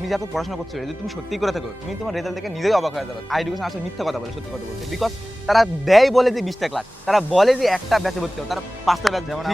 তুমি যে এত পড়াশোনা করছ যদি তুমি সত্যি করে থাকো। তুমি তোমার রেজাল্ট দেখে নিজেই অবাক হয়ে যাবে। এডুকেশন আসলে মিথ্যা কথা বলে সত্যি কথা বলতে। বিকজ তারা দেয় বলে যে বিশটা ক্লাস তারা বলে যে একটা ব্যাচে ভর্তি হও তারা পাঁচটা ব্যাচ যেমন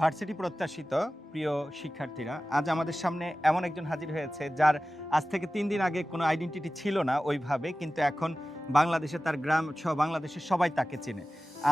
ভার্সিটি প্রত্যাশিত প্রিয় শিক্ষার্থীরা আজ আমাদের সামনে এমন একজন হাজির হয়েছে যার আজ থেকে তিন দিন আগে কোনো আইডেন্টিটি ছিল না ওইভাবে কিন্তু এখন বাংলাদেশে তার গ্রাম সহ বাংলাদেশের সবাই তাকে চেনে।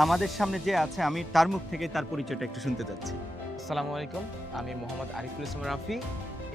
আমাদের সামনে যে আছে আমি তার মুখ থেকে তার পরিচয়টা একটু শুনতে চাচ্ছি। আসসালামু আলাইকুম আমি মোহাম্মদ আরিফুল ইসলাম রাফি।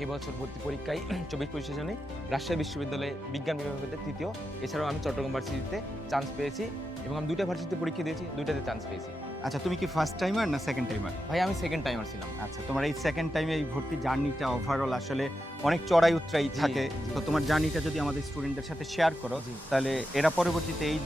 এই বছর ভর্তি পরীক্ষায় চব্বিশ পঁচিশ জনে রাজশাহী বিশ্ববিদ্যালয়ে বিজ্ঞান বিভাগের তৃতীয়। এছাড়াও আমি চট্টগ্রাম ভার্সিটিতে চান্স পেয়েছি এবং আমি দুইটা ভার্সিটিতে পরীক্ষা দিয়েছি দুইটাতে চান্স পেয়েছি। আচ্ছা তুমি কি ফার্স্ট টাইমার না সেকেন্ড টাইমার ভাই আমি সেকেন্ড টাইমার ছিলাম। আচ্ছা তোমার এই সেকেন্ড টাইমে এই ভর্তি জার্নিটা ওভারঅল আসলে অনেক চড়াই উতরাই থাকে। তো তোমার জার্নিটা যদি আমাদের স্টুডেন্টদের সাথে শেয়ার করো। তাহলে এরা পরবর্তীতে এই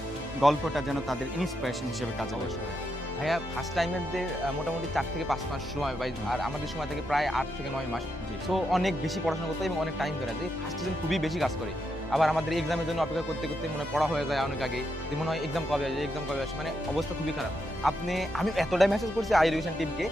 গল্পটা যেন তাদের ইন্সপিরেশন হিসেবে কাজে অবশ্যই। ভাইয়া ফার্স্ট টাইমের টাইমেরদের মোটামুটি চার থেকে পাঁচ মাস সময় ভাই আর আমাদের সময় থেকে প্রায় আট থেকে নয় মাস। সো অনেক বেশি পড়াশোনা করতে হয় এবং অনেক টাইম ধরে যায় ফার্স্ট সিজন খুবই বেশি কাজ করে। আবার আমাদের এক্সামের জন্য অপেক্ষা করতে করতে মনে পড়া হয়ে যায় অনেক আগে। যে মনে হয় এক্সাম কবে আসবে এক্সাম কবে আসবে মানে অবস্থা খুবই খারাপ। আপনি আমি এতটাই মেসেজ করছি আই এডুকেশন টিমকে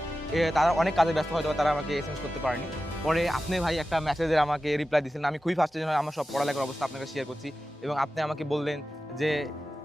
তারা অনেক কাজে ব্যস্ত হয়তো তারা আমাকে এসএমএস করতে পারেনি। পরে আপনি ভাই একটা মেসেজের আমাকে রিপ্লাই দিয়েছেন। আমি খুবই ফার্স্ট জন্য আমার সব পড়ালেখার অবস্থা আপনাকে শেয়ার করছি। এবং আপনি আমাকে বললেন যে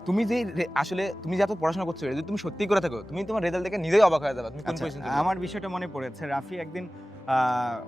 তুমি যে আসলে তুমি যে এত পড়াশোনা করছ যদি তুমি সত্যি করে থাকো তুমি তোমার রেজাল্ট দেখে নিজেই অবাক হয়ে যাবে তুমি কোন আচ্ছা, পজিশন আমার বিষয়টা মনে পড়েছে রাফি একদিন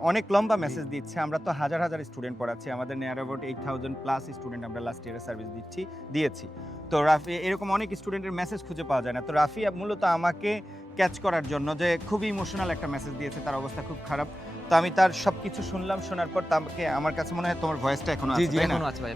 অনেক লম্বা মেসেজ দিচ্ছে আমরা তো হাজার হাজার স্টুডেন্ট পড়াচ্ছি আমাদের near about eight thousand plus student আমরা লাস্ট ইয়ারে সার্ভিস দিচ্ছি দিয়েছি। তো রাফি এরকম অনেক স্টুডেন্টের মেসেজ খুঁজে পাওয়া যায় না। তো রাফি মূলত আমাকে ক্যাচ করার জন্য যে খুবই ইমোশনাল একটা মেসেজ দিয়েছে তার অবস্থা খুব খারাপ। তো আমি তার সবকিছু শুনলাম শোনার পর তাকে আমার কাছে মনে হয় তোমার ভয়েসটা এখনও আছে তাই না?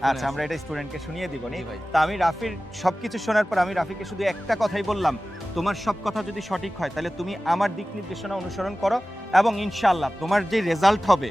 আচ্ছা আমরা এটা স্টুডেন্টকে শুনিয়ে দিব নি। তা আমি রাফির সবকিছু শোনার পর আমি রাফিকে শুধু একটা কথাই বললাম তোমার সব কথা যদি সঠিক হয় তাহলে তুমি আমার দিক নির্দেশনা অনুসরণ করো এবং ইনশাআল্লাহ তোমার যে রেজাল্ট হবে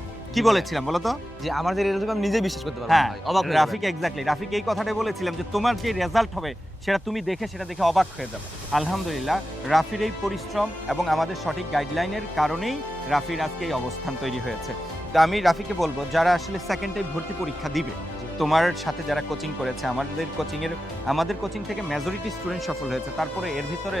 কি বলেছিলাম বলো তো? যে আমার যে রেজাল্ট আমি নিজে বিশ্বাস করতে পারব হ্যাঁ অবাক রাফিক এক্স্যাক্টলি রাফিক এই কথাটাই বলেছিলাম যে তোমার যে রেজাল্ট হবে সেটা তুমি দেখে সেটা দেখে অবাক হয়ে যাবে। আলহামদুলিল্লাহ রাফির এই পরিশ্রম এবং আমাদের সঠিক গাইডলাইনের কারণেই রাফির আজকে এই অবস্থান তৈরি হয়েছে। তো আমি রাফিকে বলব যারা আসলে সেকেন্ড টাইম ভর্তি পরীক্ষা দিবে তোমার সাথে যারা কোচিং করেছে, আমাদের কোচিংয়ের আমাদের কোচিং থেকে মেজরিটি স্টুডেন্ট সফল হয়েছে। তারপরে এর ভিতরে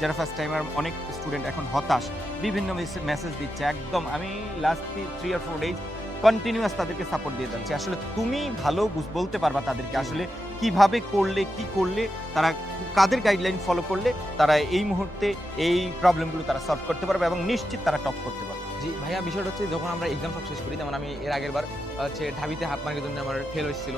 যারা ফার্স্ট টাইমার অনেক স্টুডেন্ট এখন হতাশ, বিভিন্ন মেসেজ দিচ্ছে। একদম আমি লাস্ট থ্রি আর ফোর ডেজ কন্টিনিউয়াস তাদেরকে সাপোর্ট দিয়ে যাচ্ছি। আসলে তুমি ভালো বলতে পারবা তাদেরকে। আসলে কীভাবে করলে, কি করলে, তারা কাদের গাইডলাইন ফলো করলে তারা এই মুহূর্তে এই প্রবলেমগুলো তারা সলভ করতে পারবে এবং নিশ্চিত তারা টপ করতে পারবে। জি, ভাইয়া বিষয়টা হচ্ছে যখন আমরা এক্সাম সব শেষ করি, যেমন আমি এর আগের বার, হচ্ছে ঢাবিতে হাফ মার্কের জন্য আমার ফেল হয়েছিল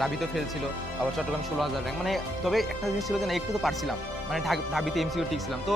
রাবিতেও ফেল ছিল, আবার চট্টগ্রাম ষোলো হাজার র্যাঙ্ক মানে তবে একটা জিনিস ছিল যে না, একটু তো পারছিলাম মানে ঢাবিতে এমসিও ঠিক ছিলাম তো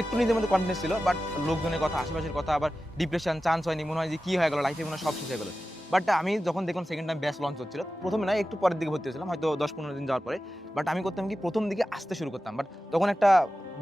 একটু নিজের মধ্যে কনফিডেন্স ছিল বাট লোকজনের কথা, আশেপাশের কথা, আবার ডিপ্রেশন চান্স হয়নি, মনে হয় যে কি হয়ে গেলো লাইফে মনে হয় সব শেষ হয়ে গেলো। বাট আমি যখন দেখলাম সেকেন্ড টাইম ব্যাচ লঞ্চ হচ্ছিল, প্রথমে না, একটু পরের দিকে ভর্তি হয়েছিলাম, হয়তো দশ পনেরো দিন যাওয়ার পরে। বাট আমি করতাম কি, প্রথম দিকে আসতে শুরু করতাম। বাট তখন একটা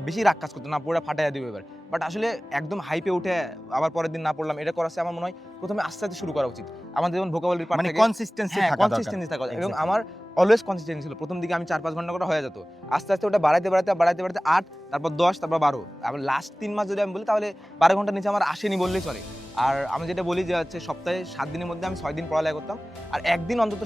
বেশি রাগ কাজ করতো না পুরো ফাটাইয়া দিবে এবার। বাট আসলে একদম হাইপে উঠে আবার পরের দিন না পড়লাম এটা চেয়ে আমার মনে হয় প্রথমে আস্তে আস্তে শুরু করা উচিত। আমাদের যেমন ভোকাবুলারি পার্ট মানে কনসিস্টেন্সি থাকা কনসিস্টেন্সি থাকা এবং আমার অলওয়েজ কনসিস্টেন্সি ছিল। প্রথম দিকে আমি চার পাঁচ ঘণ্টা করে হয়ে যেত। আস্তে আস্তে ওটা বাড়াইতে বাড়াইতে বাড়াইতে বাড়াইতে আট তারপর দশ তারপর বারো। আবার লাস্ট তিন মাস যদি আমি বলি তাহলে বারো ঘণ্টার নিচে আমার আসেনি বললেই চলে। আর আমি যেটা বলি যে হচ্ছে সপ্তাহে সাত দিনের মধ্যে আমি ছয় দিন পড়ালেখা করতাম। আর একদিন অন্তত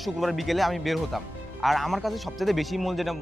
শুক্রবার বিকেলে আমি বের হতাম। আর আমার কাছে সবচেয়ে বেশি মূল যেটা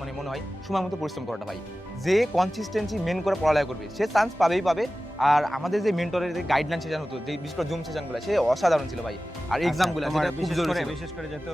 মানে মনে হয় সময় মতো পরিশ্রম করাটা ভাই। যে কনসিস্টেন্সি মেন করে পড়ালেখা করবে সে চান্স পাবেই পাবে। আর আমাদের যে মেন্টরের যে গাইডলাইন সেশন হতো যে বিশেষ করে জুম সেশনগুলো সে অসাধারণ ছিল ভাই। আর এক্সামগুলো আচ্ছা, তোমার সেটা খুব বিশেষ জরুরি করে বিশেষ করে যেহেতু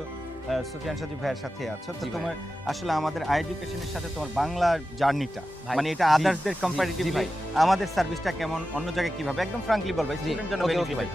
সুফিয়ান সাজি ভাইয়ের সাথে আছো তো তোমার আসলে আমাদের এডুকেশনের সাথে তোমার বাংলা জার্নিটা মানে এটা আদার্সদের কম্পারিটিভলি ভাই। আমাদের সার্ভিসটা কেমন অন্য জায়গায় কীভাবে একদম ফ্রাঙ্কলি বলবা জি, স্টুডেন্ট জন্য বেনিফিট ভাই,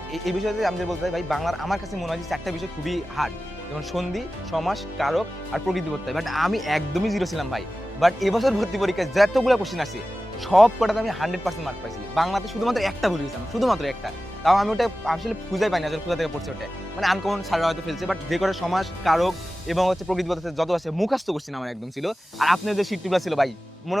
এই- এই বিষয়তে আমি বলতে চাই ভাই বাংলার আমার কাছে মনে হয় যে চারটা বিষয় খুবই হার্ড যেমন সন্ধি সমাস কারক আর প্রকৃতি বলতে বাট আমি একদমই জিরো ছিলাম ভাই। বাট এবছর ভর্তি পরীক্ষায় যতগুলো কোশ্চেন আসছে, সব কটাতে আমি হান্ড্রেড পার্সেন্ট মার্ক পাইছি। বাংলাতে শুধুমাত্র একটা ভুল গেছিলাম শুধুমাত্র একটা। তাও আমি ওটা আসলে খুঁজে পাইনি, আসলে কোথা থেকে পড়ছে ওটা। মানে আনকমন সারা হয়তো ফেলছে বাট যে করে সমাস কারক এবং হচ্ছে প্রকৃতি বলতে যত আছে মুখাস্ত কোশ্চেন আমার একদম ছিল। আর আপনার যে সিটগুলো ছিল ভাই, মনে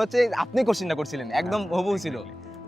হচ্ছে আপনি কোশ্চেনটা করছিলেন, একদম হবু ছিল।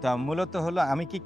তা মূলত হলো আমি কি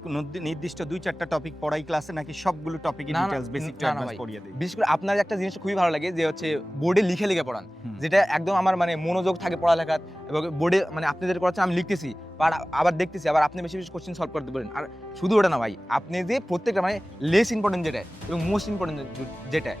নির্দিষ্ট দুই চারটা টপিক পড়াই ক্লাসে নাকি সবগুলো না, ডিটেইলস বেসিক টু অ্যাডভান্স পড়িয়ে দিই? বিশেষ করে আপনার একটা জিনিস খুবই ভালো লাগে যে হচ্ছে বোর্ডে লিখে লিখে পড়ান। যেটা একদম আমার মানে মনোযোগ থাকে পড়ালেখার এবং বোর্ডে মানে আপনি যেটা করাচ্ছেন আমি লিখতেছি। আর আবার দেখতেছি আবার আপনি বেশি বেশি কোশ্চেন সলভ করতে পারেন। আর শুধু ওটা না ভাই আপনি যে প্রত্যেকটা মানে লেস ইম্পর্টেন্ট যেটা এবং মোস্ট ইম্পর্টেন্ট যেটা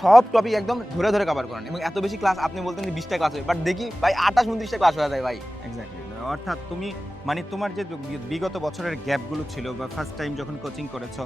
সব টপিক একদম ধরে ধরে কভার করেন। এবং এত বেশি ক্লাস আপনি বলতেন যে বিশটা ক্লাস হবে বাট দেখি ভাই আঠাশ উনত্রিশটা ক্লাস হয়ে যায় ভাই। এক্স্যাক্টলি অর্থাৎ তুমি মানে তোমার যে বিগত বছরের গ্যাপগুলো ছিল বা ফার্স্ট টাইম যখন কোচিং করেছ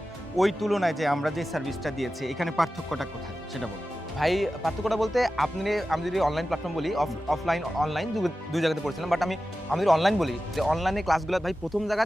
ওই তুলনায় যে আমরা যে সার্ভিসটা দিয়েছি এখানে পার্থক্যটা কোথায়? সেটা বলো। ভাই পার্থক্যটা বলতে আপনি আমি যদি অনলাইন প্ল্যাটফর্ম বলি অফলাইন অনলাইন দুই জায়গাতে পড়ছিলাম বাট আমি আমি যদি অনলাইন বলি যে অনলাইনে ক্লাসগুলো ভাই প্রথম জায়গা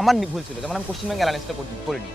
আমার ভুল ছিল। যেমন আমি কোশ্চেন ব্যাংক অ্যানালাইসিসটা করিনি।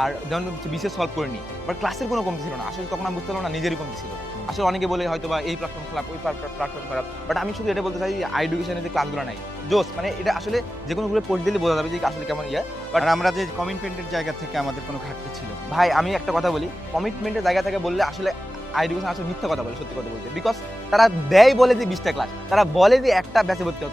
আর যেমন বিশেষ সলভ করে নিই বাট ক্লাসের কোনো কমতি ছিল না। আসলে তখন আমি বুঝতে পারলাম না নিজেরই কমতি ছিল। আসলে অনেকে বলে হয়তো বা এই প্ল্যাটফর্ম খারাপ ওই প্ল্যাটফর্ম খারাপ। বাট আমি শুধু এটা বলতে চাই যে এডুকেশনের যে ক্লাসগুলো নাই জোস মানে এটা আসলে যে কোনো গ্রুপে পোস্ট দিলে বোঝা যাবে যে আসলে কেমন ইয়ে। বাট আমরা যে কমিটমেন্টের জায়গা থেকে আমাদের কোনো ঘাটতি ছিল ভাই আমি একটা কথা বলি কমিটমেন্টের জায়গা থেকে বললে আসলে এডুকেশন আসলে মিথ্যা কথা বলে সত্যি কথা বলতে। বিকজ তারা দেয় বলে যে বিশটা ক্লাস তারা বলে যে একটা ব্যাচে ভর্তি হবে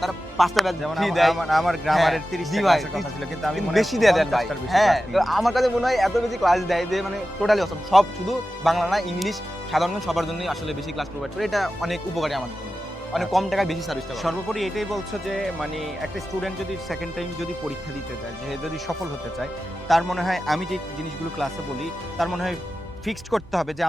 তারা পাঁচটা ব্যাচ যেমন আমার- দেয়। গ্রামারের 30 জি টা ভাই, ক্লাসের কথা ছিল কিন্তু আমি হয় বেশি দেয় দেন ভাই। 50 টার বেশি হ্যাঁ তো আমার কাছে মনে হয় এত বেশি ক্লাস দেয় যে মানে টোটালি অসম সব শুধু বাংলা না ইংলিশ সাধারণ সবার জন্যই আসলে বেশি ক্লাস প্রোভাইড করে। এটা অনেক উপকারী আমাদের জন্য। অনেক কম টাকায় বেশি সার্ভিসটা সর্বোপরি এটাই বলছো যে মানে একটা স্টুডেন্ট যদি সেকেন্ড টাইম যদি পরীক্ষা দিতে চায় যে যদি সফল হতে চায় তার মনে হয় আমি যে জিনিসগুলো ক্লাসে বলি তার মনে হয় ফিক্সড করতে হবে যে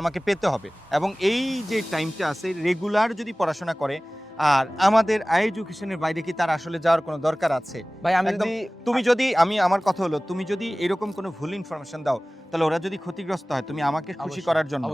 আমাকে পেতে হবে। এবং এই যে টাইমটা আছে রেগুলার যদি পড়াশোনা করে আর আমাদের আই এডুকেশনের বাইরে কি তার আসলে যাওয়ার কোনো দরকার আছে? ভাই আমি যদি তুমি যদি আমি আমার কথা হলো তুমি যদি এরকম কোনো ভুল ইনফরমেশন দাও তাহলে ওরা যদি ক্ষতিগ্রস্ত হয় তুমি আমাকে খুশি করার জন্য।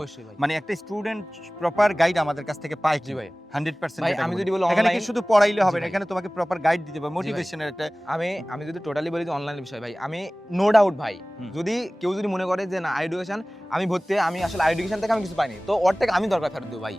মানে একটা স্টুডেন্ট প্রপার গাইড আমাদের কাছ থেকে পায় জি ভাই। হান্ড্রেড পার্সেন্ট ভাই আমি যদি বলি এখানে কি শুধু পড়াইলে হবে না এখানে তোমাকে প্রপার গাইড দিতে হবে মোটিভেশনের একটা আমি আমি যদি টোটালি বলি যে অনলাইন বিষয় ভাই আমি নো ডাউট ভাই যদি কেউ যদি মনে করে যে না আই এডুকেশন আমি ভর্তি আমি আসলে আই এডুকেশন থেকে আমি কিছু পাইনি তো ওর থেকে আমি দরকার ফেরত দেবো ভাই।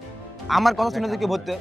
আমার কথা শুনে যদি কেউ ভর্তি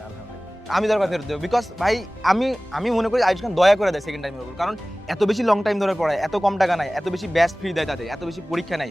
আমি দরকার ফেরত দেবো। বিকজ ভাই, আমি আমি মনে করি আইডুকেশন দয়া করে দেয় সেকেন্ড টাইমের উপর। কারণ এত বেশি লং টাইম ধরে পড়ায়, এত কম টাকা নাই, এত বেশি ব্যাচ ফ্রি দেয় তাদের, এত বেশি পরীক্ষা নাই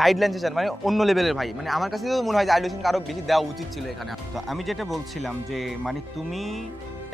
গাইডলাইন সেশন মানে অন্য লেভেলের ভাই। মানে আমার কাছে তো মনে হয় যে এডুকেশন আরও বেশি দেওয়া উচিত ছিল এখানে। তো আমি যেটা বলছিলাম যে মানে তুমি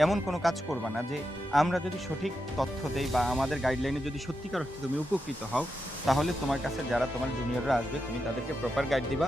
এমন কোনো কাজ করবা না যে, আমরা যদি সঠিক তথ্য দেই বা আমাদের গাইডলাইনে যদি সত্যিকার অর্থে তুমি উপকৃত হও, তাহলে তোমার কাছে যারা তোমার জুনিয়ররা আসবে, তুমি তাদেরকে প্রপার গাইড দিবা।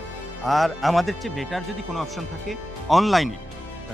আর আমাদের চেয়ে বেটার যদি কোনো অপশন থাকে অনলাইনে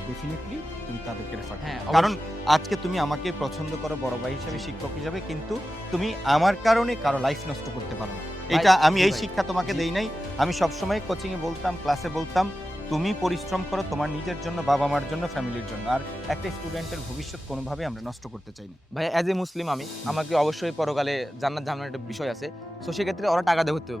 ডেফিনেটলি তুমি তাদেরকে রেফার হ্যাঁ, কারণ আজকে তুমি আমাকে পছন্দ করো বড় ভাই হিসেবে শিক্ষক হিসেবে কিন্তু তুমি আমার কারণে কারও লাইফ নষ্ট করতে পারো না। এটা আমি এই শিক্ষা তোমাকে। দেই নাই। আমি সবসময় কোচিং এ বলতাম ক্লাসে বলতাম তুমি পরিশ্রম করো তোমার নিজের জন্য বাবা মার জন্য ফ্যামিলির জন্য। আর একটা স্টুডেন্টের ভবিষ্যৎ কোনোভাবে আমরা নষ্ট করতে চাই না ভাই অ্যাজ এ মুসলিম আমি আমাকে অবশ্যই পরকালে জান্নাত জানার একটা বিষয় আছে। তো সেক্ষেত্রে ওরা টাকা দেওয়া হতে হবে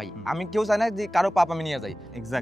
ভাই। আমি কেউ চাই না যে কারও পাপ আমি নিয়ে যাই।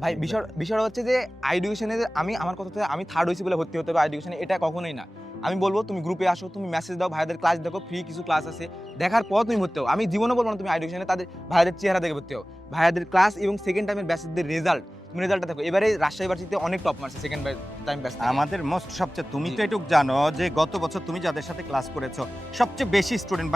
ভাই বিষয় বিষয় হচ্ছে যে এডুকেশনে আমি আমার কথা আমি থার্ড হয়েছি বলে ভর্তি হতে হবে এডুকেশনে এটা কখনোই না। আমি বলব তুমি গ্রুপে আসো তুমি মেসেজ দাও ভাইদের ক্লাস দেখো ফ্রি কিছু ক্লাস আছে। দেখার পর তুমি ভর্তি হও। আমি জীবনে বলব না তুমি এডুকেশনে তাদের ভাইদের চেহারা দেখে ভর্তি হও। ভাইদের ক্লাস এবং সেকেন্ড টাইমের ব্যাচেদের রেজাল্ট রেজাল্টটা দেখো এবারে রাজশাহী অনেক টপ মারছে সেকেন্ড টাইম ব্যাচ আমাদের মোস্ট সবচেয়ে তুমি তো এটুক জানো যে গত বছর তুমি যাদের সাথে ক্লাস করেছ সবচেয়ে বেশি স্টুডেন্ট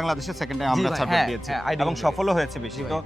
সেকেন্ড টাইম আমরা হ্যাঁ, দিয়েছি হ্যাঁ, এবং সফলও হয়েছে বেশি। তো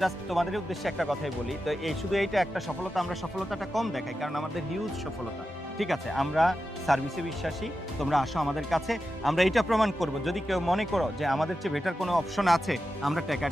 জাস্ট তোমাদের উদ্দেশ্যে একটা কথাই বলি তো এই শুধু এইটা একটা সফলতা আমরা সফলতাটা কম দেখাই কারণ আমাদের হিউজ সফলতা। ঠিক আছে আমরা সার্ভিসে বিশ্বাসী তোমরা আসো আমাদের কাছে আমরা এটা প্রমাণ করব। যদি কেউ মনে করো যে আমাদের চেয়ে বেটার কোনো অপশন আছে আমরা টাকা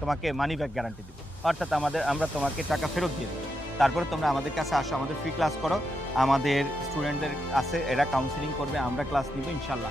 তোমাকে মানি ব্যাক গ্যারান্টি দেবো। অর্থাৎ আমাদের, আমরা তোমাকে টাকা ফেরত দিয়ে দেবো। তারপরে তোমরা আমাদের কাছে আসো, আমাদের ফ্রি ক্লাস করো। আমাদের স্টুডেন্টদের আছে, এরা কাউন্সিলিং করবে, আমরা ক্লাস নিব, ইনশাল্লাহ।